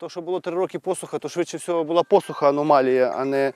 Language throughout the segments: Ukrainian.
То, що було три роки посуха, то швидше всього була посуха аномалія, а не,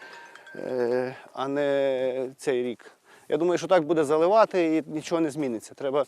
е, а не цей рік. Я думаю, що так буде заливати і нічого не зміниться. Треба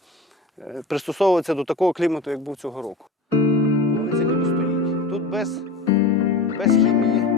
е, пристосовуватися до такого клімату, як був цього року. Полуниця ніби. Тут без, без хімії.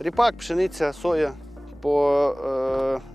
Ріпак, пшениця, соя. По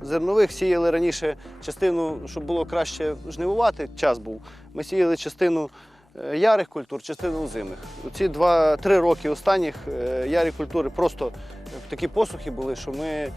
е, зернових сіяли раніше частину, щоб було краще жнивувати, час був. Ми сіяли частину е, ярих культур, частину озимих. Ці два-три роки останніх е, ярі культури просто такі посухи були, що ми. е,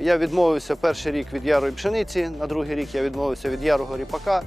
Я відмовився перший рік від ярої пшениці, на другий рік я відмовився від ярого ріпака.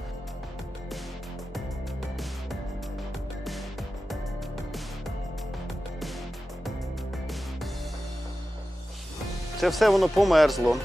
Це все воно померзло.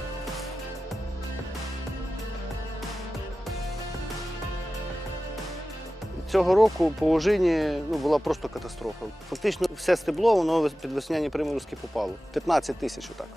Цього року по ожині ну, була просто катастрофа. Фактично все стебло, воно під весняні приморозки попало. 15 тисяч отак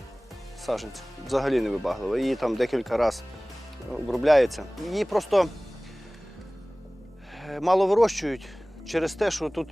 саженців. Взагалі не вибагливо. Її там декілька разів обробляється. Її просто е, мало вирощують через те, що тут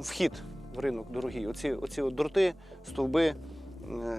вхід в ринок дорогий. Оці, оці от дроти, стовби,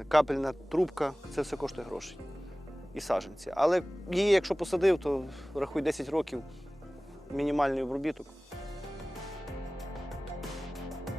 капельна трубка це все коштує грошей. І саженці. Але її, якщо посадив, то рахуй 10 років мінімальний обробіток.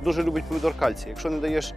Дуже любить помідор кальцій. Якщо не даєш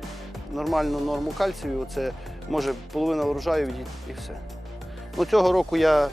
нормальну норму кальцію, це може половина врожаю відійти і все. Ну, цього року я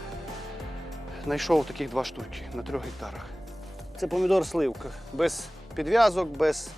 знайшов таких два штуки на трьох гектарах. Це помідор сливка. Без підв'язок, без е,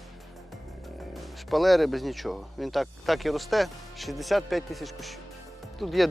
шпалери, без нічого. Він так, так і росте, 65 тисяч кущів. Тут є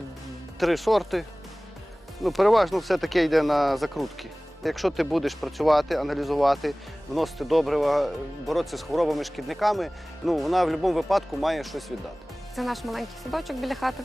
три сорти. Ну, переважно все таке йде на закрутки. Якщо ти будеш працювати, аналізувати, вносити добрива, боротися з хворобами, шкідниками, ну вона в будь-якому випадку має щось віддати. Це наш маленький садочок біля хати.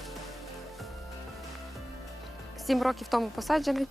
Сім років тому посаджений.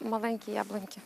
Маленькі яблуньки.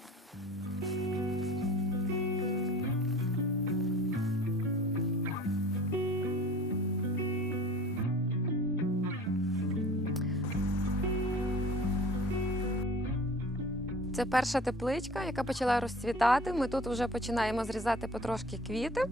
Це перша тепличка, яка почала розцвітати. Ми тут вже починаємо зрізати потрошки квіти.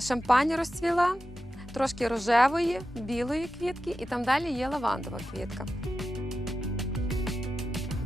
Шампань розцвіла, трошки рожевої, білої квітки, і там далі є лавандова квітка.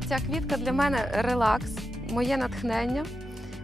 Ця квітка для мене релакс, моє натхнення.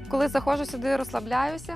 Коли заходжу сюди, розслабляюся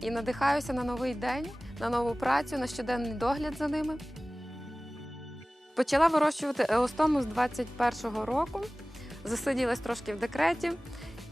і надихаюся на новий день, на нову працю, на щоденний догляд за ними. Почала вирощувати еостому з 21-го року. Засиділась трошки в декреті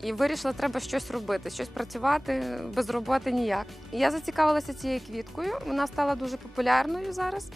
і вирішила, треба щось робити, щось працювати без роботи ніяк. Я зацікавилася цією квіткою. Вона стала дуже популярною зараз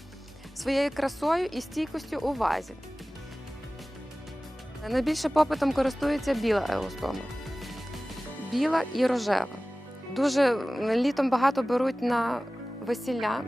своєю красою і стійкостю у вазі. Найбільше попитом користується біла еостома. Біла і рожева. Дуже літом багато беруть на весілля.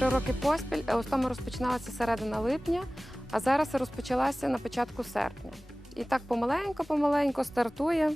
Чотири роки поспіль еостома розпочиналася середина липня, а зараз розпочалася на початку серпня. І так помаленько-помаленько стартує,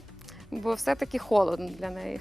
бо все-таки холодно для неї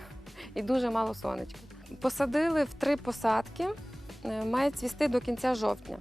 і дуже мало сонечка. Посадили в три посадки, е, має цвісти до кінця жовтня.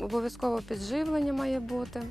Обов'язково підживлення має бути.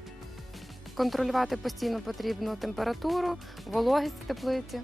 Контролювати постійно потрібно температуру, вологість в теплиці.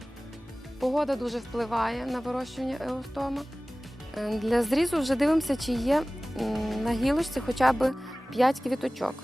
Погода дуже впливає на вирощування еостома. Е, Для зрізу вже дивимося, чи є на гілочці хоча б 5 квіточок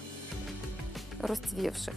розцвівших.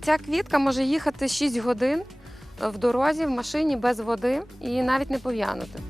Ця квітка може їхати 6 годин в дорозі, в машині без води і навіть не пов'янути.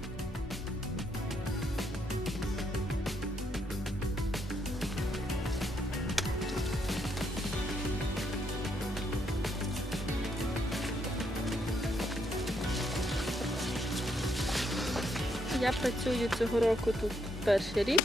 Я працюю цього року тут перший рік.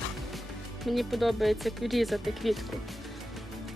Мені подобається різати квітку.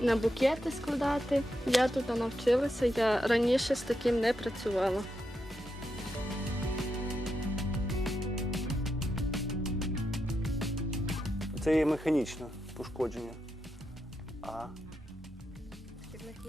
на букети складати. Я тут навчилася, я раніше з таким не працювала. Це є механічне пошкодження. А,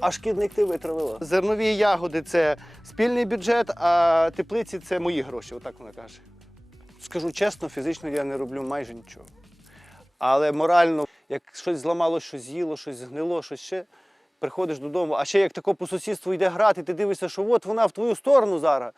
а шкідник ти витравила. Зернові ягоди це спільний бюджет, а теплиці це мої гроші, отак вона каже. Скажу чесно, фізично я не роблю майже нічого. Але морально, як щось зламало, щось з'їло, щось згнило, щось ще, приходиш додому, а ще як тако по сусідству йде грати, ти дивишся, що от вона в твою сторону зараз.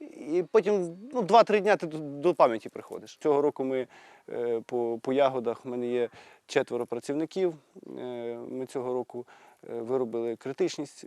І потім ну, 2-3 дня ти до, пам'яті приходиш. Цього року ми е, по, по ягодах, в мене є четверо працівників. Е, ми цього року е, виробили критичність